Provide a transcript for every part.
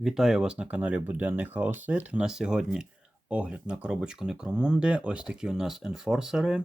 Вітаю вас на каналі Буденний Хаосит. У нас сьогодні огляд на коробочку Некромунди. Ось такі у нас енфорсери.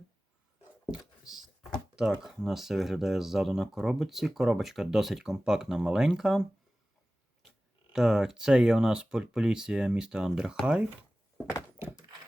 Так, у нас все виглядає ззаду на коробочці. Коробочка досить компактна, маленька. Так, це є у нас поліція міста Андерхай.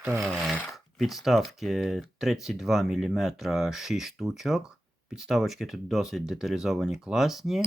Так, підставки 32 мм 6 штучок. Підставочки тут досить деталізовані, класні.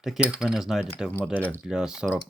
Таких ви не знайдете в моделях для 40.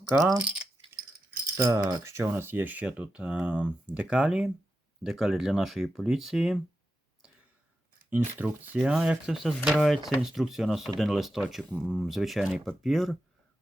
Так, що у нас є ще тут? Е, Декалі. Декалі для нашої поліції. Інструкція, як це все збирається. Інструкція у нас один листочок, звичайний папір.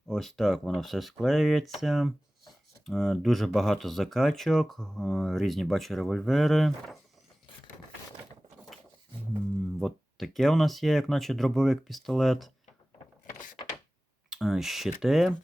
Ось так воно все склеюється. Е, Дуже багато закачок, е, різні бачу револьвери. От таке у нас є, як наче дробовик пістолет. Е, Щити.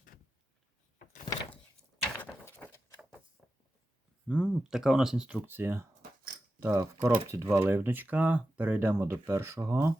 Така у нас інструкція. Так, в коробці два ливничка. Перейдемо до першого.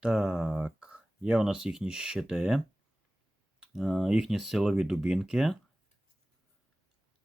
Так, є у нас їхні щити. Е, Їхні силові дубінки.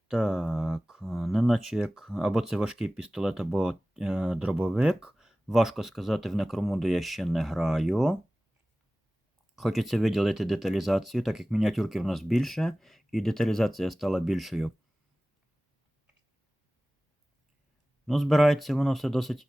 Так, е, неначе як або це важкий пістолет, або е, дробовик. Важко сказати, в Некромуду я ще не граю. Хочеться виділити деталізацію, так як мініатюрки в нас більше, і деталізація стала більшою. Ну, збирається воно все досить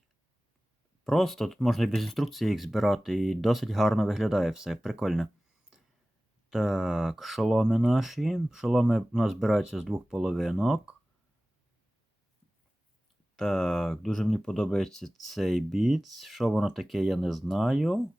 просто. Тут можна і без інструкції їх збирати, і досить гарно виглядає все. Прикольно. Так, шоломи наші. Шоломи у нас збираються з двох половинок. Так, дуже мені подобається цей біц. Що воно таке, я не знаю.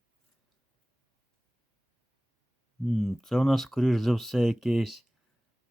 Це у нас, скоріш за все, якийсь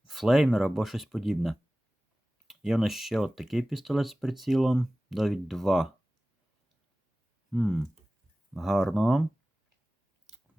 флеймер або щось подібне. Є у нас ще от такий пістолет з прицілом. Навіть два. Хм, гарно.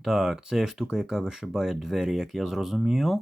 Так, це є штука, яка вишибає двері, як я зрозумів.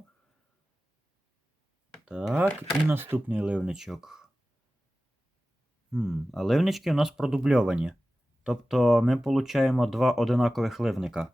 Так, і наступний ливничок. Хм, а ливнички у нас продубльовані. Тобто ми получаємо два одинакових ливника.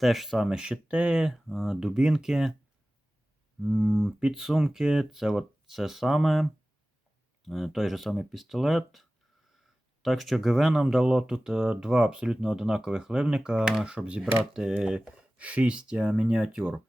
Те ж саме щити, е, дубінки, підсумки, це от це саме. Е, Той же самий пістолет. Так що ГВ нам дало тут е, два абсолютно одинакових ливника, щоб зібрати 6 мініатюр.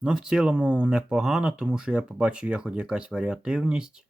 Ну, в цілому непогано, тому що я побачив, є хоч якась варіативність.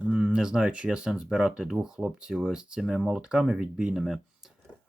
Не знаю, чи є сенс збирати двох хлопців з цими молотками відбійними.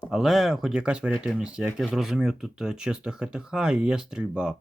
Але хоч якась варіативність, як я зрозумів, тут е, чисто ХТХ і є стрільба.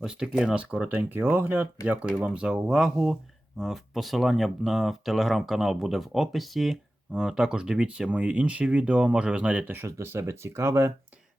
Ось такий у нас коротенький огляд. Дякую вам за увагу. Е, Посилання на телеграм-канал буде в описі. Е, Також дивіться мої інші відео, може ви знайдете щось для себе цікаве.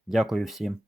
Дякую всім.